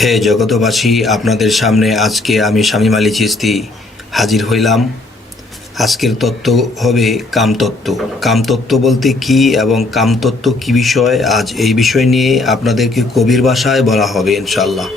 হে জগতবাসী আপনাদের সামনে আজকে আমি স্বামী মালি চিস্তি হাজির হইলাম। আজকের তত্ত্ব হবে কামতত্ত্ব। কামতত্ত্ব বলতে কি এবং কামতত্ত্ব কি বিষয়, আজ এই বিষয় নিয়ে আপনাদেরকে কবির ভাষায় বলা হবে ইনশাল্লাহ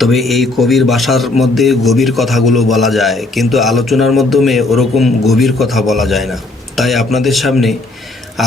তবে এই কবির ভাষার মধ্যে গভীর কথাগুলো বলা যায়, কিন্তু আলোচনার মাধ্যমে ওরকম গভীর কথা বলা যায় না। তাই আপনাদের সামনে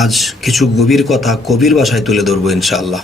আজ কিছু গভীর কথা কবির ভাষায় তুলে ধরবো ইনশাল্লাহ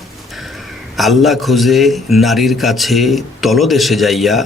আল্লাহ খুঁজে নারীর কাছে তলদেশে যাইয়া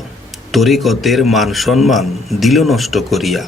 তরিকতের মান সম্মান দিল নষ্ট করিয়া।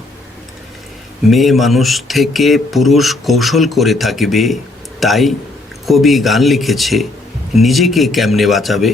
মেয়ে মানুষ থেকে পুরুষ কৌশল করে থাকিবে, তাই কবি গান লিখেছে, নিজেকে কেমনে বাঁচাবে?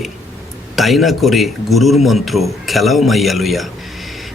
তাই না করে গুরুর মন্ত্র খেলাও মাইয়া লইয়া।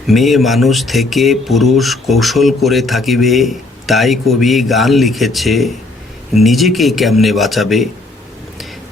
মেয়ে মানুষ থেকে পুরুষ কৌশল করে থাকিবে, তাই কবি গান লিখেছে, নিজেকে কেমনে বাঁচাবে?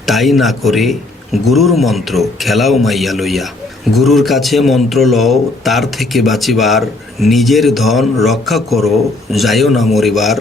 তাই না করে গুরুর মন্ত্র খেলাও মাইয়া লইয়া। গুরুর কাছে মন্ত্র লও, তার থেকে বাঁচিবার। নিজের ধন রক্ষা করো, যাইও না মরিবার।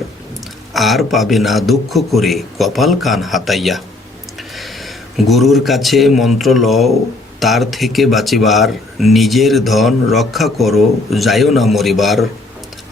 আর পাবে না দুঃখ করে কপাল কান হাতাইয়া। গুরুর কাছে মন্ত্র লও, তার থেকে বাঁচিবার। নিজের ধন রক্ষা করো, যাইও না মরিবার।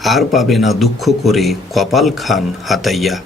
আর পাবে না দুঃখ করে কপাল খান হাতাইয়া।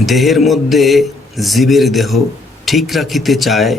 দেহের মধ্যে জীবের দেহ ঠিক রাখিতে চায়,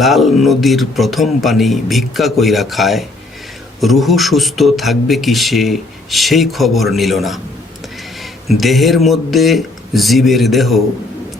লাল নদীর প্রথম পানি ভিক্ষা কইরা খায়, রুহু সুস্থ থাকবে কি সে সেই খবর নিল না। দেহের মধ্যে জীবের দেহ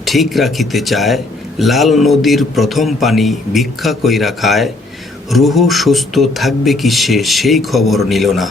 ঠিক রাখিতে চায়, লাল নদীর প্রথম পানি ভিক্ষা কইরা খায়, রুহু সুস্থ থাকবে কি সে, সেই খবর নিল না।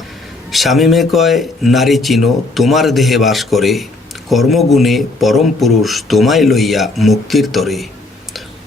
স্বামীমে কয়, নারী চিনো, তোমার দেহে বাস করে, কর্মগুণে পরম পুরুষ তোমায় লইয়া মুক্তির তরে।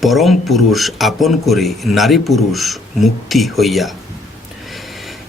পরম পুরুষ আপন করে নারী পুরুষ মুক্তি হইয়া।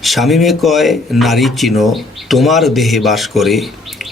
স্বামীমে কয়, নারী চিনো, তোমার দেহে বাস করে।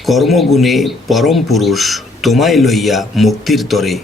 কর্মগুণে পরম পুরুষ তোমায় লইয়া মুক্তির তরে।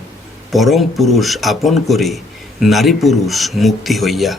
পরম পুরুষ আপন করে নারী পুরুষ মুক্তি হইয়া।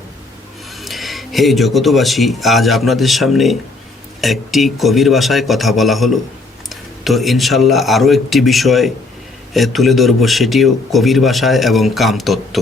হে জগতবাসী আজ আপনাদের সামনে একটি কবির ভাষায় কথা বলা হলো। তো ইনশাল্লাহ আরও একটি বিষয় তুলে ধরব সেটিও কবির ভাষায় এবং কামতত্ত্ব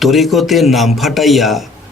তরিকতে নাম ফাটাইয়া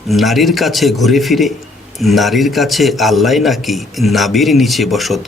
নারীর কাছে ঘুরে ফিরে, নারীর কাছে আল্লাহ নাকি নাবির নিচে বসত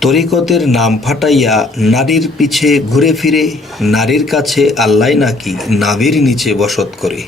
তরিকতের নাম ফাটাইয়া নারীর পিছে ঘুরে ফিরে, নারীর কাছে আল্লাহ নাকি নাবির নিচে বসত করে।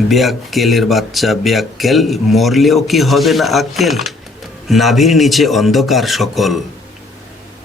বেয়াক্কেলের বাচ্চা বেয়াক্কেল, মরলেও কি হবে না আক্কেল? নাভির নিচে অন্ধকার সকল,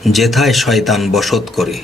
যেথায় শয়তান বসত করে।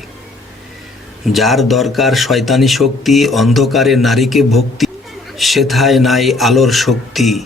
যার দরকার শয়তানি শক্তি, অন্ধকারে নারীকে ভক্তি, সেথায় নাই আলোর শক্তি।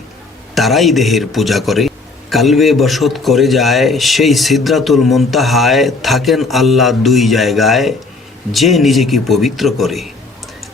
তারাই দেহের পূজা করে। কালবে বসত করে যায়, সেই সিদ্রাতুল মন্তাহায় থাকেন আল্লাহ দুই জায়গায়, যে নিজেকে পবিত্র করে।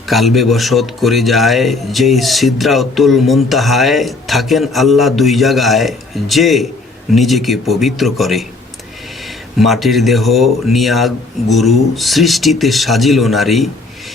কালবে বসত করে যায়, যে সিদ্রাতুল মন্তাহায় থাকেন আল্লাহ দুই জায়গায়, যে নিজেকে পবিত্র করে। মাটির দেহ নিয়া গুরু সৃষ্টিতে সাজিল নারী,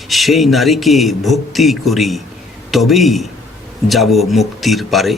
সেই নারীকে ভক্তি করি, তবেই যাব মুক্তির পারে।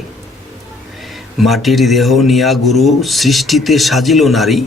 মাটির দেহ নিয়া গুরু সৃষ্টিতে সাজিল নারী,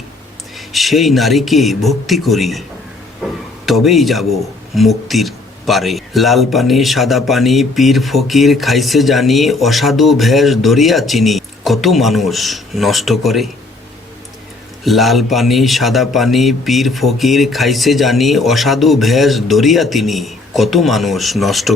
সেই নারীকে ভক্তি করি, তবেই যাব মুক্তির পারে। লাল পানি, সাদা পানি, পীর ফকির খাইছে জানি, অসাধু ভেষ দরিয়া চিনি, কত মানুষ নষ্ট করে। লাল পানি, সাদা পানি, পীর ফকির, খাইছে জানি, অসাধু ভেষ দরিয়া তিনি। কত মানুষ নষ্ট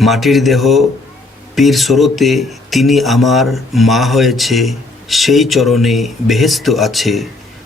মাটির দেহ, পীর স্রোতে তিনি আমার মা হয়েছে, সেই চরণে বেহেস্ত আছে,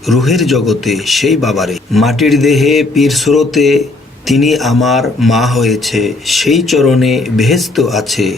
রুহের জগতে সেই বাবারে। মাটির দেহে, পীর স্রোতে তিনি আমার মা হয়েছে, সেই চরণে বেহেস্ত আছে,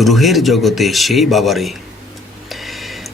রুহের জগতে সেই বাবারে।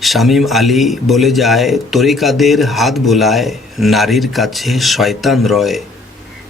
শামীম আলী বলে যায়, তরিকাদের হাত বোলায়, নারীর কাছে শয়তান রয়,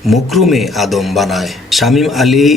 মুকরুমে আদম বানায়। শামীম আলী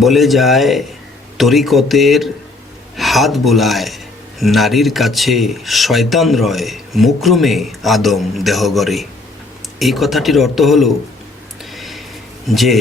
বলে যায়, তরিকতের হাত বোলায়, নারীর কাছে শয়তান রয়, মুকরুমে আদম দেহগরে এই কথাটির অর্থ হলো যে,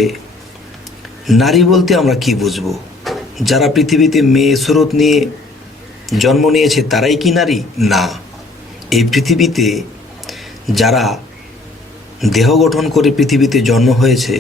নারী বলতে আমরা কি বুঝব? যারা পৃথিবীতে মেয়ে, স্রোত নিয়ে জন্ম নিয়েছে তারাই কি নারী? না। এই পৃথিবীতে যারা দেহ গঠন করে পৃথিবীতে জন্ম হয়েছে,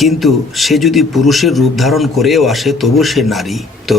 কিন্তু সে যদি পুরুষের রূপ ধারণ করেও আসে তবু সে নারী। তো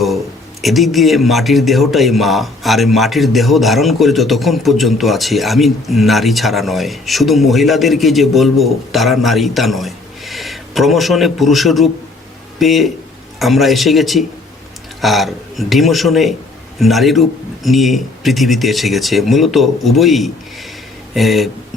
এদিক দিয়ে মাটির দেহটাই মা, আর মাটির দেহ ধারণ করে যতক্ষণ পর্যন্ত আছি, আমি নারী ছাড়া নয়। শুধু মহিলাদেরকে যে বলব, তারা নারী, তা নয়। প্রমোশনে পুরুষের রূপে আমরা এসে গেছি, আর ডিমোশনে নারী রূপ নিয়ে পৃথিবীতে এসে গেছে। মূলত উভয়ই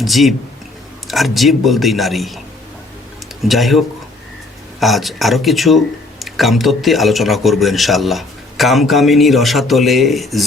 জীব, আর জীব বলতেই নারী। যাই হোক, আজ আরও কিছু কামতত্ত্বে আলোচনা করব ইনশাল্লাহ কাম কামিনী রসাতলে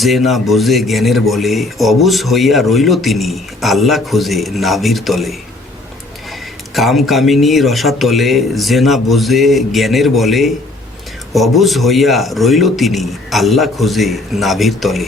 যে না বোঝে জ্ঞানের বলে, অবুজ হইয়া রইল তিনি আল্লাহ খোঁজে নাভির তলে। কাম কামিনী রসাতলে যে না বোঝে জ্ঞানের বলে অবুজ হইয়া রইল তিনি আল্লাহ খোঁজে নাভির তলে।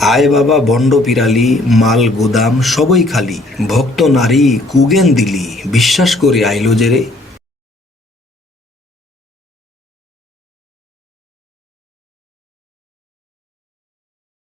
আয় বাবা বন্ড পিরালি, মাল গোদাম সবই খালি, ভক্ত নারী কুগেন দিলি, বিশ্বাস করে আইলো যে রে।